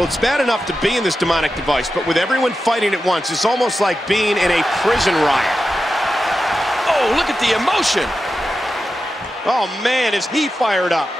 Well, it's bad enough to be in this demonic device, but with everyone fighting at once, it's almost like being in a prison riot. Oh, look at the emotion. Oh, man, is he fired up.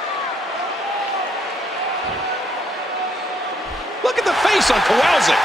Look at the face on Kowalczyk.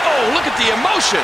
Oh, look at the emotion.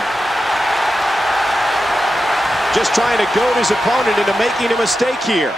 Just trying to goad his opponent into making a mistake here.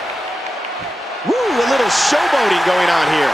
Woo, a little showboating going on here.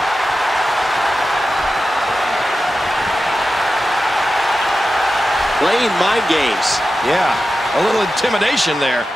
Playing mind games. Yeah, a little intimidation there.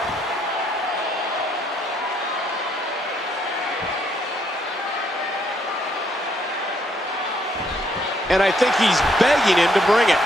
And I think he's begging him to bring it.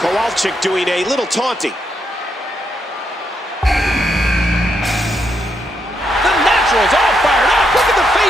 Kowalczyk doing a little taunting.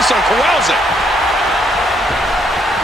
Look at the face on Kowalczyk.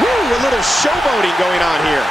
Woo, a little showboating going on here.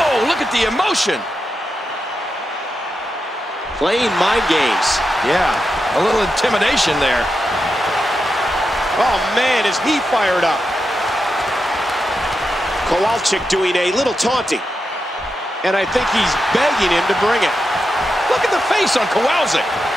Oh, look at the emotion. Playing mind games. Yeah, a little intimidation there. Oh, man, is he fired up. Kowalczyk doing a little taunting. And I think he's begging him to bring it. Look at the face on Kowalczyk.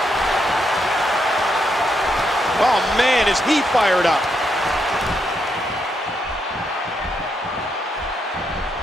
Oh, man, is he fired up.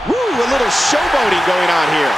Woo, a little showboating going on here.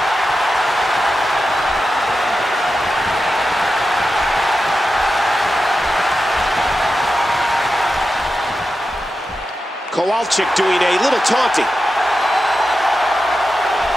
Kowalczyk doing a little taunting.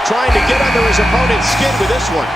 Trying to get under his opponent's skin with this one.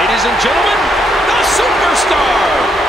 Ladies and gentlemen, the superstar.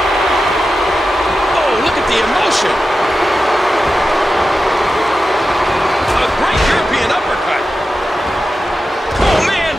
The emotion. A great European uppercut. Oh, man.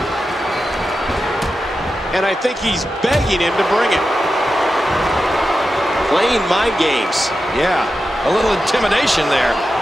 And I think he's begging him to bring it. Playing mind games. Yeah, a little intimidation there.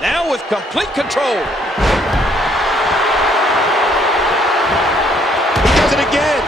Now with complete control. He does it again.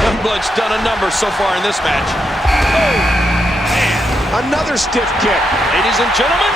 Youngblood's done a number so far in this match. Oh, man. Another stiff kick. Ladies and gentlemen,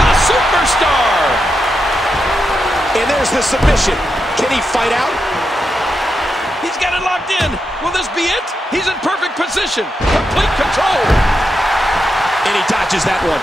the superstar. And there's the submission. Can he fight out? He's got it locked in. Will this be it? He's in perfect position. Complete control. And he dodges that one.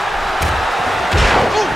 Ooh.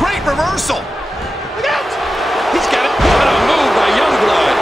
Great reversal. Look out. He's got it. What a move by Youngblood.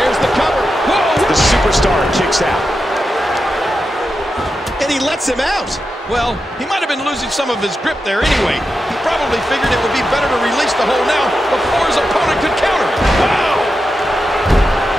There's the cover. Whoa. The superstar kicks out. And he lets him out. Well, he might have been losing some of his grip there anyway. He probably figured it would be better to release the hold now before his opponent could counter it. Wow.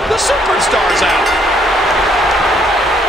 The superstar's out.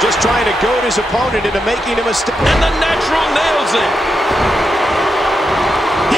Just trying to goad his opponent into making a mistake. And the natural nails it.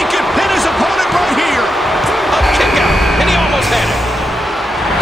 He could pin his opponent right here. A kick out, and he almost had it.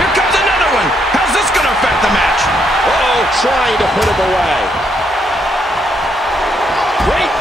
Here comes another one. How's this going to affect the match? Uh-oh, trying to put him away.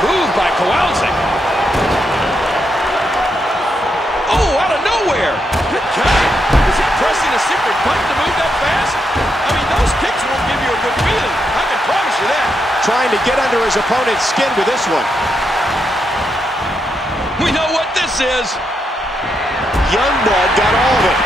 Move by Kowalczyk. Oh, out of nowhere. Good God. Is he pressing a secret button to move that fast? I mean, those kicks won't give you a good feeling. I can promise you that. Trying to get under his opponent's skin with this one. We know what this is. Young Youngblood got all of it.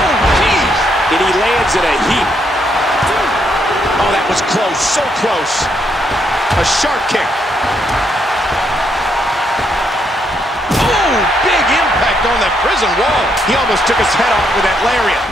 Oh, jeez. And he lands in a heap. Oh, that was close, so close. A sharp kick. Oh, big impact on that prison wall. He almost took his head off with that lariat.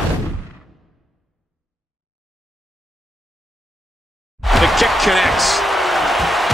The kick connects.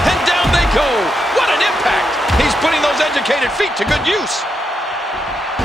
And down they go. What an impact. He's putting those educated feet to good use.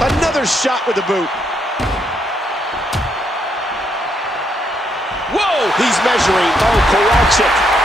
Another shot with the boot. Whoa. He's measuring. Oh, Kowalczyk.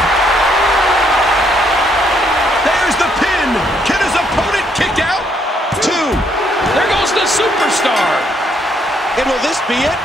And will this be it?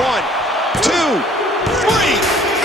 One, two, three.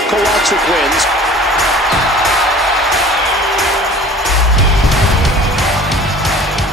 Kowalczyk wins.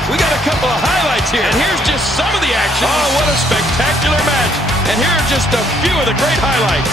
We got a couple of highlights here. And here's just some of the action. Oh, what a spectacular match. And here are just a few of the great highlights.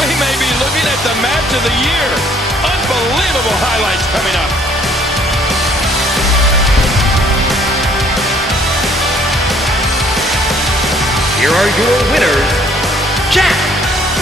We may be looking at the match of the year. Unbelievable highlights coming up. Here are your winners, Jack,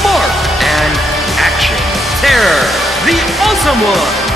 Mark, and Action Terror, the Awesome Ones.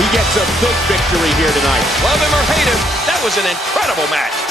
He gets a big victory here tonight. Love him or hate him, that was an incredible match.